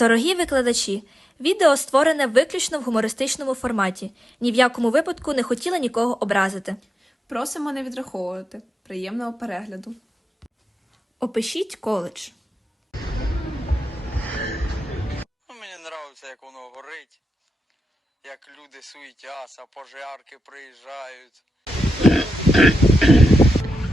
Дорогі викладачі, відео створене виключно в гумористичному форматі. Ні в якому випадку не хотіла нікого образити. Просимо не відраховувати. Приємного перегляду. Опишіть коледж. Ну, мені подобається, як воно горить, як люди суетяться, пожарки приїжджають.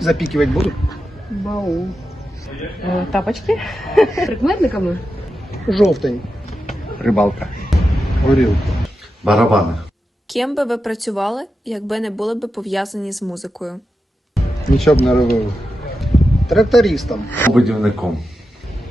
Запікувати буду? Бау. Е, Тапочки? Прикметниками? Жовтень. Рибалка. Горілка. Барабани. Ким би ви працювали, якби не були би пов'язані з музикою? Нічого б не робив. Трактористом. Будівником.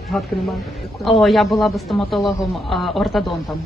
Гадки немає. О, я була би стоматологом, а, ортодонтом.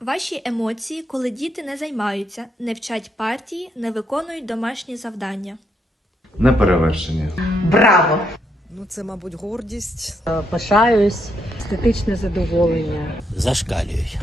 Ваші емоції, коли діти не займаються, не вчать партії, не виконують домашні завдання. Неперевершені. Браво! Ну, це, мабуть, гордість. Е, Пишаюсь. Естетичне задоволення. зашкалюють.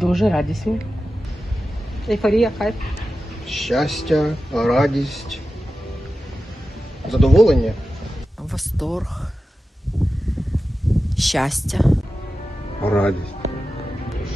Дуже радісні. Ейфорія, хайп. Щастя, радість. Задоволення. Восторг. Щастя. Радість.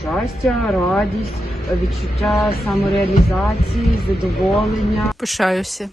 Щастя, радість, відчуття самореалізації, задоволення. Пишаюся.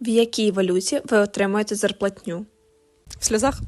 В якій валюті ви отримуєте зарплатню? В сльозах.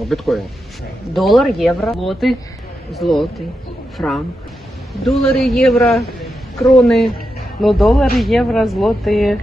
Біткоін. Долар, євро, злотий, злотий, франк. Долари, євро, крони. Ну, долари, євро, злоти.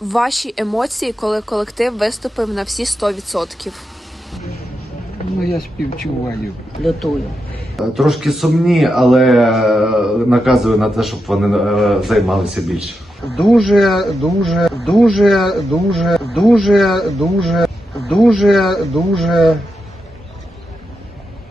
Ваші емоції, коли колектив виступив на всі 100%. Ну, я співчуваю. Лютую. Трошки сумні, але е, наказую на те, щоб вони е, займалися більше. Дуже, дуже, дуже, дуже, дуже, дуже, дуже, дуже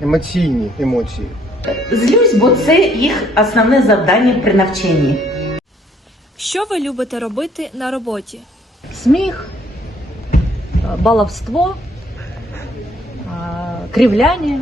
емоційні емоції. Злюсь, бо це їх основне завдання при навчанні. Що ви любите робити на роботі? Сміх, баловство, е, кривляння.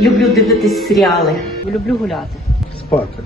Люблю дивитись серіали. Люблю гуляти. Спати.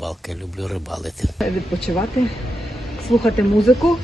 Балки люблю рибалити. Відпочивати, слухати музику,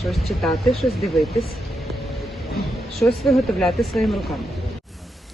щось читати, щось дивитись, щось виготовляти своїми руками.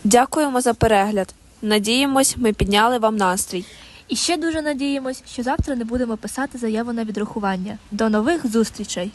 Дякуємо за перегляд. Надіємось, ми підняли вам настрій. І ще дуже надіємось, що завтра не будемо писати заяву на відрахування. До нових зустрічей!